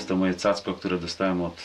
Jest to moje cacko, które dostałem od,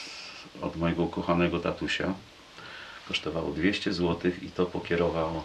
od mojego ukochanego tatusia. Kosztowało 200 zł i to pokierowało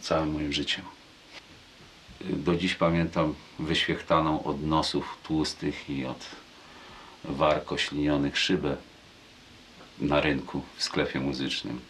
całym moim życiem. Do dziś pamiętam wyświechtaną od nosów tłustych i od warko ślinionych szybę na rynku w sklepie muzycznym.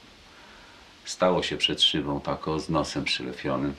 Stało się przed szybą tako z nosem przylepionym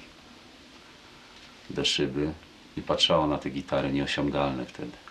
do szyby i patrzało na te gitary nieosiągalne wtedy.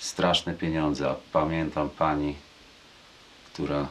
Straszne pieniądze, pamiętam pani, która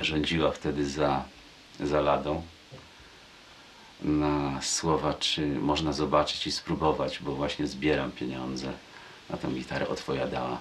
rządziła wtedy za, za ladą na słowa, czy można zobaczyć i spróbować, bo właśnie zbieram pieniądze na tą gitarę, odpowiadała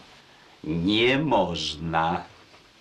nie można.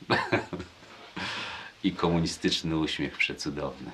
I komunistyczny uśmiech przecudowny.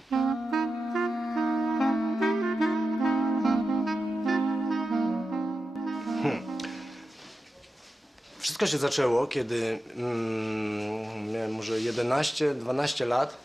Wszystko się zaczęło, kiedy mm, miałem może 11-12 lat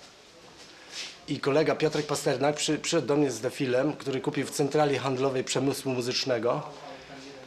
i kolega Piotrek Pasternak przy, przyszedł do mnie z defilem, który kupił w centrali handlowej przemysłu muzycznego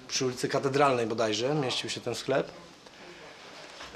przy ulicy Katedralnej bodajże, mieścił się ten sklep.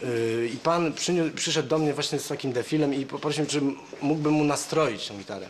Yy, I pan przyszedł do mnie właśnie z takim defilem i poprosił, czy mógłbym mu nastroić tę gitarę.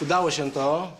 Udało się to,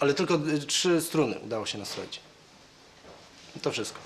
ale tylko trzy struny udało się nastroić. To wszystko.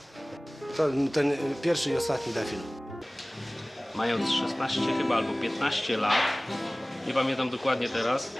To ten y, pierwszy i ostatni defil. mając 16 chyba albo 15 lat, nie pamiętam dokładnie teraz,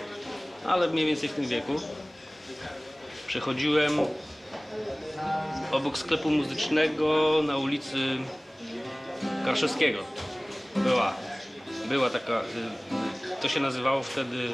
ale mniej więcej w tym wieku, przechodziłem obok sklepu muzycznego na ulicy Karszewskiego. Była, była taka, y, to się nazywało wtedy,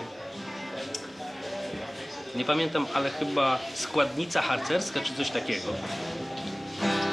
nie pamiętam, ale chyba składnica harcerska czy coś takiego.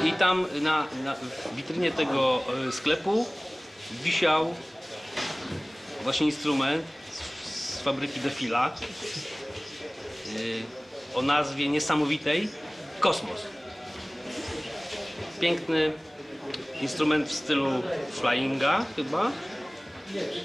I tam na, na witrynie tego y, sklepu wisiał właśnie instrument z, fabryki Defila y, o nazwie niesamowitej Kosmos. Piękny instrument w stylu flyinga chyba,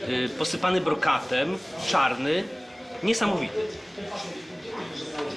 y, posypany brokatem, czarny, niesamowity.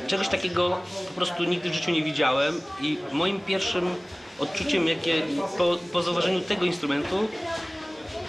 Czegoś takiego po prostu nigdy w życiu nie widziałem i moim pierwszym odczuciem, jakie po, po zauważeniu tego instrumentu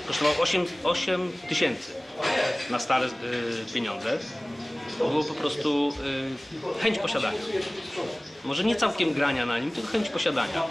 kosztował 8, 8 tysięcy na stare y, pieniądze. Było po prostu y, chęć posiadania. Może nie całkiem grania na nim, tylko chęć posiadania.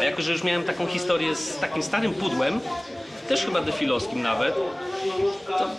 A jako, że już miałem taką historię z takim starym pudłem, też chyba defilowskim nawet, to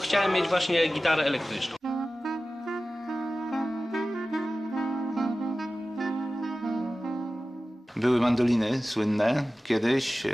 chciałem mieć właśnie gitarę elektryczną. Były mandoliny słynne kiedyś. e,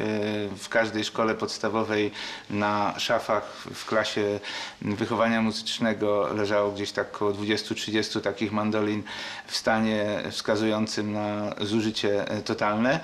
W każdej szkole podstawowej na szafach w klasie wychowania muzycznego leżało gdzieś tak około 20-30 takich mandolin w stanie wskazującym na zużycie e, totalne.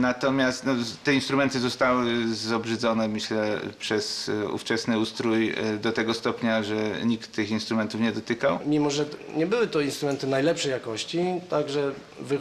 Natomiast no, te instrumenty zostały zobrzydzone, myślę, przez e, ówczesny ustrój do tego stopnia, że nikt tych instrumentów nie dotykał. Mimo, że nie były to instrumenty najlepszej jakości, także wy,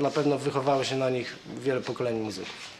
na pewno wychowało się na nich wiele pokoleń muzyków.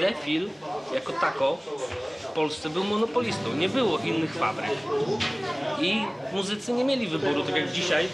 Defil jako tako w Polsce był monopolistą. Nie było innych fabryk. I muzycy nie mieli wyboru, tak jak dzisiaj,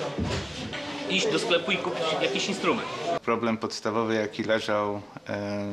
iść do sklepu i kupić jakiś instrument. Problem podstawowy, jaki leżał e,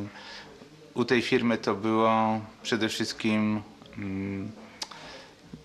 u tej firmy, to było przede wszystkim mm,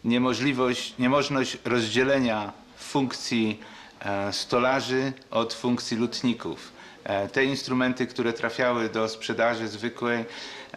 niemożliwość, niemożność rozdzielenia funkcji e, stolarzy od funkcji lutników. E, Te instrumenty, które trafiały do sprzedaży zwykłej,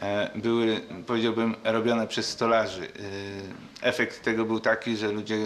e, były, powiedziałbym, robione przez stolarzy. E, Efekt tego był taki, że ludzie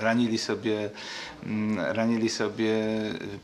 ranili sobie, mm, ranili sobie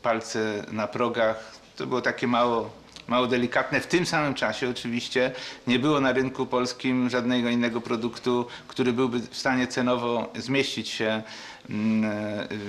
palce na progach. To było takie mało, mało delikatne. W tym samym czasie oczywiście nie było na rynku polskim żadnego innego produktu, który byłby w stanie cenowo zmieścić się, mm,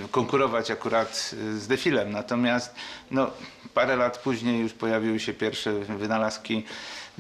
e, konkurować akurat z defilem. Natomiast no, parę lat później już pojawiły się pierwsze wynalazki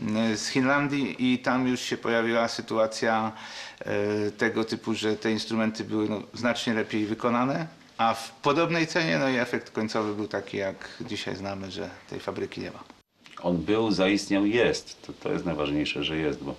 mm, z Finlandii i tam już się pojawiła sytuacja e, tego typu, że te instrumenty były no, znacznie lepiej wykonane, a w podobnej cenie, no i efekt końcowy był taki, jak dzisiaj znamy, że tej fabryki nie ma. On był, zaistniał, jest. To, to jest najważniejsze, że jest, bo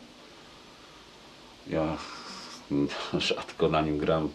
ja rzadko na nim gram.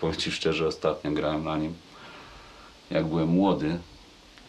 Powiem Ci szczerze, ostatnio grałem na nim jak byłem młody,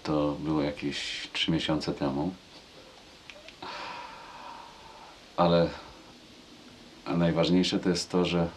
to było jakieś trzy miesiące temu. Ale najważniejsze to jest to, że,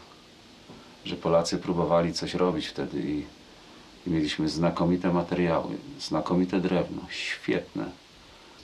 że Polacy próbowali coś robić wtedy i, i mieliśmy znakomite materiały, znakomite drewno, świetne.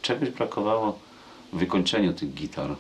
Czegoś brakowało w wykończeniu tych gitar,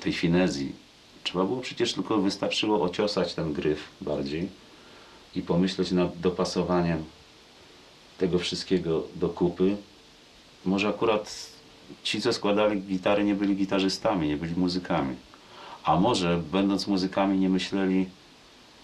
tej finezji. Trzeba było przecież tylko wystarczyło ociosać ten gryf bardziej i pomyśleć nad dopasowaniem tego wszystkiego do kupy. Może akurat ci, co składali gitary, nie byli gitarzystami, nie byli muzykami. A może, będąc muzykami, nie myśleli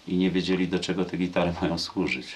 i nie wiedzieli, do czego te gitary mają służyć.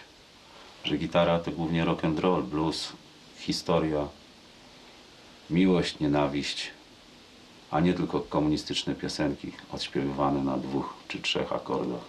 Że gitara to głównie rock and roll, blues, historia, miłość, nienawiść, a nie tylko komunistyczne piosenki odśpiewywane na dwóch czy trzech akordach.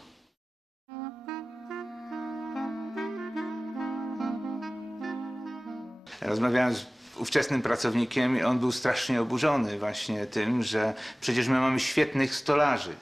Rozmawiałem z ówczesnym pracownikiem i on był strasznie oburzony właśnie tym, że przecież my mamy świetnych stolarzy.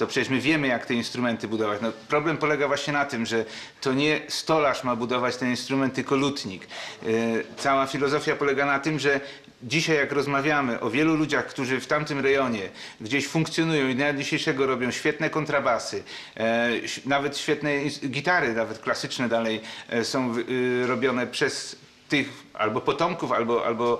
To przecież my wiemy, jak te instrumenty budować. No, problem polega właśnie na tym, że to nie stolarz ma budować ten instrument, tylko lutnik. Yy, cała filozofia polega na tym, że dzisiaj jak rozmawiamy o wielu ludziach, którzy w tamtym rejonie gdzieś funkcjonują i dnia dzisiejszego robią świetne kontrabasy, e, nawet świetne gitary, nawet klasyczne dalej e, są y, robione przez tych albo potomków, albo, albo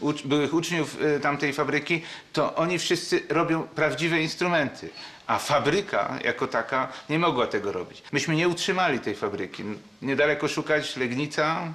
ucz, byłych uczniów y, tamtej fabryki, to oni wszyscy robią prawdziwe instrumenty. A fabryka jako taka nie mogła tego robić. Myśmy nie utrzymali tej fabryki. Niedaleko szukać Legnica,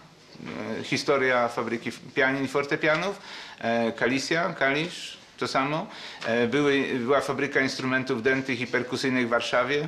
e, historia fabryki pianin i fortepianów, e, Kalisja, Kalisz, to samo. E, były, była fabryka instrumentów dętych i perkusyjnych w Warszawie.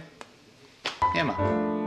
Nie ma.